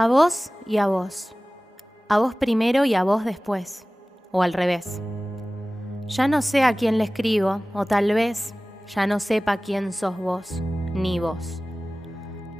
A vos y a vos. A vos primero y a vos después. O al revés. Ya no sé a quién le escribo, o tal vez ya no sepa quién sos vos, ni vos.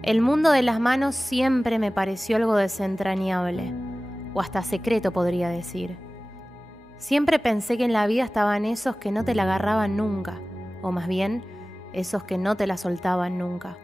El mundo de las manos siempre me pareció algo desentrañable, o hasta secreto podría decir. Siempre pensé que en la vida estaban esos que no te la agarraban nunca, o más bien, esos que no te la soltaban nunca.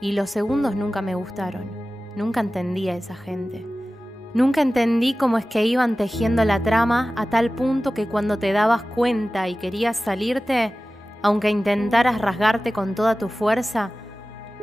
Y los segundos nunca me gustaron, nunca entendí a esa gente. Nunca entendí cómo es que iban tejiendo la trama a tal punto que cuando te dabas cuenta y querías salirte, aunque intentaras rasgarte con toda tu fuerza,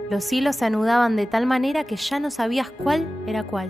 los hilos se anudaban de tal manera que ya no sabías cuál era cuál.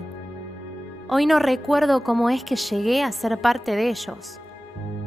Hoy no recuerdo cómo es que llegué a ser parte de ellos,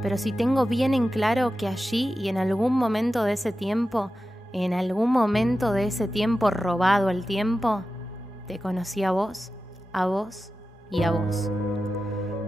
pero sí tengo bien en claro que allí y en algún momento de ese tiempo, en algún momento de ese tiempo robado el tiempo, te conocí a vos, a vos y a vos.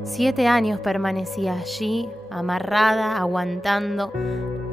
Siete años permanecí allí, amarrada, aguantando,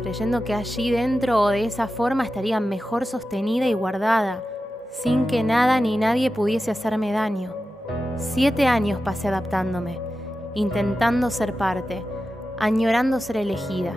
creyendo que allí dentro o de esa forma estaría mejor sostenida y guardada, sin que nada ni nadie pudiese hacerme daño. Siete años pasé adaptándome, intentando ser parte, añorando ser elegida,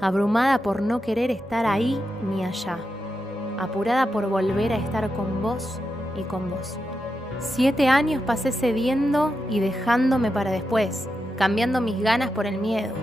abrumada por no querer estar ahí ni allá, apurada por volver a estar con vos y con vos. Siete años pasé cediendo y dejándome para después, cambiando mis ganas por el miedo,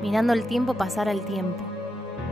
mirando el tiempo pasar al tiempo.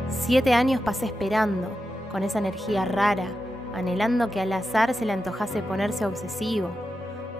Siete años pasé esperando, con esa energía rara, anhelando que al azar se le antojase ponerse obsesivo,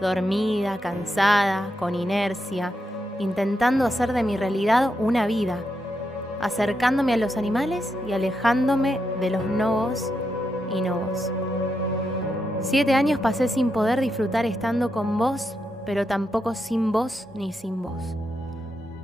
dormida, cansada, con inercia, intentando hacer de mi realidad una vida, acercándome a los animales y alejándome de los novos y novos. Siete años pasé sin poder disfrutar estando con vos, pero tampoco sin vos ni sin vos.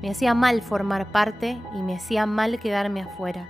Me hacía mal formar parte y me hacía mal quedarme afuera.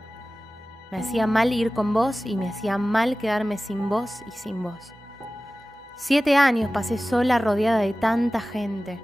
Me hacía mal ir con vos y me hacía mal quedarme sin vos y sin vos. Siete años pasé sola rodeada de tanta gente,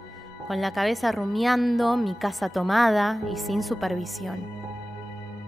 con la cabeza rumiando, mi casa tomada y sin supervisión.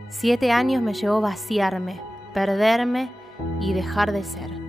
Siete años me llevó vaciarme, perderme y dejar de ser.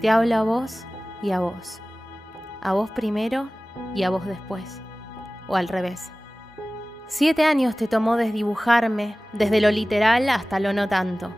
Te hablo a vos y a vos. A vos primero y a vos después. O al revés. Siete años te tomó desdibujarme, desde lo literal hasta lo no tanto.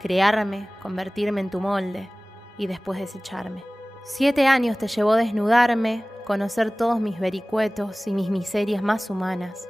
Crearme, convertirme en tu molde y después desecharme. Siete años te llevó desnudarme, conocer todos mis vericuetos y mis miserias más humanas,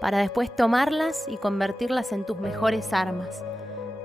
para después tomarlas y convertirlas en tus mejores armas,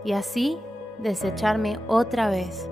y así desecharme otra vez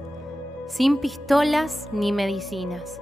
sin pistolas ni medicinas.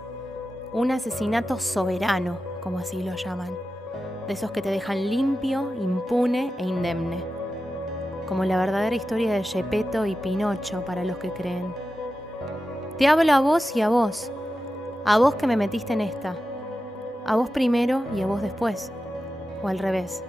Un asesinato soberano, como así lo llaman, de esos que te dejan limpio, impune e indemne, como la verdadera historia de Gepetto y Pinocho para los que creen. Te hablo a vos y a vos, a vos que me metiste en esta, a vos primero y a vos después, o al revés.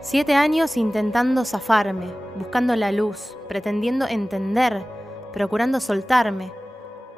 Siete años intentando zafarme, buscando la luz, pretendiendo entender procurando soltarme.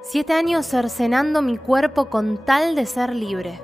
Siete años cercenando mi cuerpo con tal de ser libre.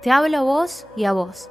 Te hablo a vos y a vos.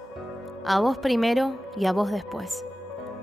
A vos primero y a vos después.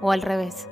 O al revés.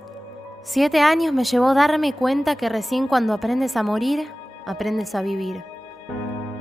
Siete años me llevó darme cuenta que recién cuando aprendes a morir, aprendes a vivir.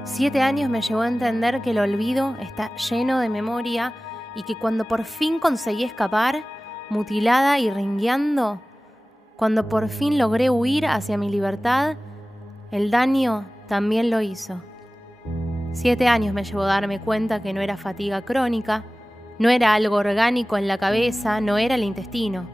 Siete años me llevó a entender que el olvido está lleno de memoria y que cuando por fin conseguí escapar, mutilada y ringueando, cuando por fin logré huir hacia mi libertad, el daño también lo hizo. Siete años me llevó a darme cuenta que no era fatiga crónica, no era algo orgánico en la cabeza, no era el intestino.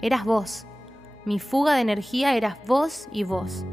Eras vos. Mi fuga de energía eras vos y vos.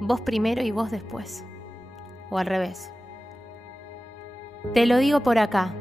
Vos primero y vos después. O al revés. Te lo digo por acá,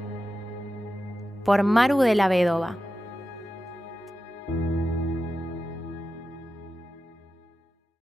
por Maru de la Vedova.